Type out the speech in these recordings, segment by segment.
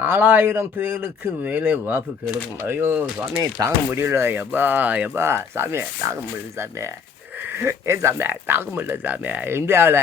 நாலாயிரம் பேருக்கு வேலை வாய்ப்பு கிடைக்கும் ஐயோ சாமி தாங்க முடியல. எப்பா எப்பா சாமி தாங்க முடியல சாமி. ஏன் சாமி தாங்க முடியல சாமி. இந்தியாவில்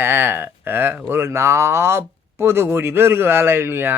ஒரு நாற்பது கோடி பேருக்கு வேலை இல்லையா?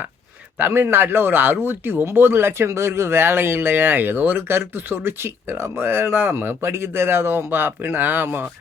தமிழ்நாட்டில் ஒரு அறுபத்தி ஒம்பது லட்சம் பேருக்கு வேலை இல்லையா? ஏதோ ஒரு கருத்து சொல்லுச்சு. நம்ம நம்ம படிக்க தெரியாதவன்பா அப்படின்னா ஆமாம்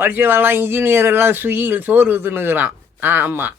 படித்தவெல்லாம் இன்ஜினியர் எல்லாம் சுயில் சோறு தின்னுக்கிறான் ஆமாம்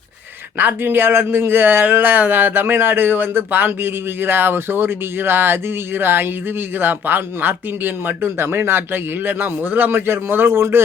நார்த் இந்தியாவிலேருந்து இங்கே எல்லாம் தமிழ்நாடு வந்து பான் பீடி விற்கிறான் அவன் சோறு விற்கிறான் அது விற்கிறான் இது விற்கிறான் பான் நார்த் இந்தியன் மட்டும் தமிழ்நாட்டில் இல்லைன்னா முதலமைச்சர் முதல் கொண்டு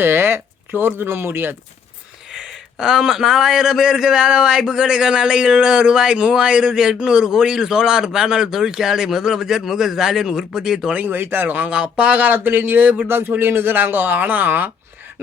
சோறு தின்ன முடியாது. ஆமாம் நாலாயிரம் பேருக்கு வேலை வாய்ப்பு கிடைக்க நிலையில் ரூபாய் மூவாயிரத்தி எட்நூறு கோடியில் சோலார் பேனல் தொழிற்சாலை முதலமைச்சர் முக ஸ்டாலின் உற்பத்தியை தொடங்கி வைத்தாலும் அவங்க அப்பா காலத்துலேருந்தே இப்படி தான் சொல்லின்னு இருக்கிறாங்க. ஆனால்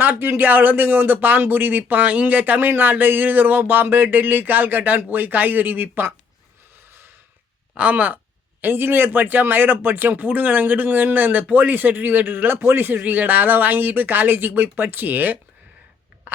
நார்த் இந்தியாவிலேருந்து இங்கே வந்து பான்புரி விற்பான். இங்கே தமிழ்நாட்டில் இருக்கிறவன் பாம்பே டெல்லி கால்கட்டான்னு போய் காய்கறி விற்பான். ஆமாம் இன்ஜினியர் படித்தா மயிரை படித்தேன் புடுங்க நங்கிடுங்கன்னு அந்த போலீஸ் சர்டிஃபிகேட் இருக்குல்ல போலீஸ் சர்டிஃபிகேட் அதை வாங்கிட்டு காலேஜுக்கு போய் படித்து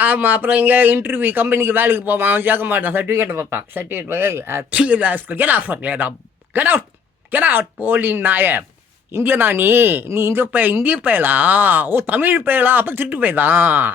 ஆமாம் அப்புறம் இங்கே இன்டர்வியூ கம்பெனிக்கு வேலைக்கு போவான். அவன் சேர்க்க மாட்டான். சர்டிஃபிகேட்டை பார்ப்பான் சர்டிஃபிகேட் போய் get off get out get out போலி நாயர். இந்தியனா நீ நீ இந்த பய இந்திய பயலா? ஓ தமிழ் பயலா? அப்போ திருட்டு பயதான்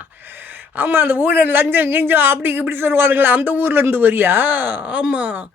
ஆமாம் அந்த ஊரில் லஞ்சம் கிஞ்சம் அப்படி இப்படி சொல்லுவானுங்களே அந்த ஊர்லேருந்து வரியா? ஆமாம்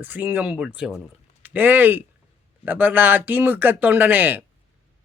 சிங்கம் பிடிச்சவனுங்க. டேய் டபர்டா திமுக தொண்டனே.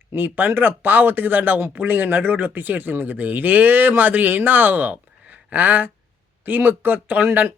நீ பண்ணுற பாவத்துக்கு தாண்டா உன் பிள்ளைங்க நடுரோட்டில் பிச்சை எடுத்துன்னு இருக்குது. இதே மாதிரி என்ன ஆகும்? ஆ? திமுக தொண்டன்.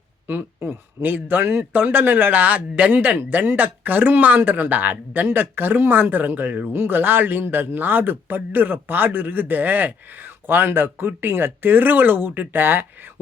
நீ தொன் தொண்டன் இல்லடா தண்டன் தண்ட கருமாந்திரன்டா தண்ட கருமாந்திரங்கள் உங்களால் இந்த நாடு படுற பாடு இருக்குது. குழந்த குட்டிங்க தெருவில் விட்டுட்ட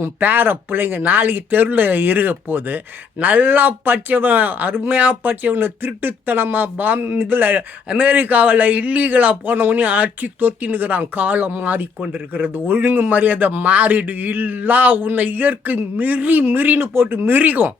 உன் பேர பிள்ளைங்க நாளைக்கு தெருவில் இருக்க போகுது நல்லா படித்தவன் அருமையாக படித்தவனை திருட்டுத்தனமாக பாம் இதில் அமெரிக்காவில் இல்லீகலாக போனவனையும் அடிச்சு தொத்தினுக்கிறான் காலம் மாறிக்கொண்டிருக்கிறது. ஒழுங்கு மரியாதை மாறிடு. இல்லா உன்னை இயற்கை மிரி மிரின்னு போட்டு மிரிக்கும்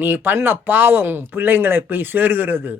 நீ பண்ண பாவம் உன் பிள்ளைங்களை போய் சேருகிறது.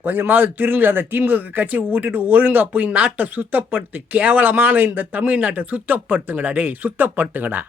கொஞ்சமாவது திரும்பி அந்த திமுக கட்சி விட்டுட்டு ஒழுங்காக போய் நாட்டை சுத்தப்படுத்து கேவலமான இந்த தமிழ்நாட்டை சுத்தப்படுத்துங்கடா டேய் சுத்தப்படுத்துங்கடா.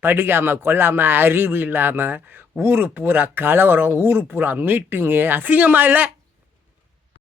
படிக்காமல் கொல்லாமல் அறிவு இல்லாமல் ஊரு பூரா கலவரம் ஊரு பூரா மீட்டிங்கு அசிங்கமாக இல்லை?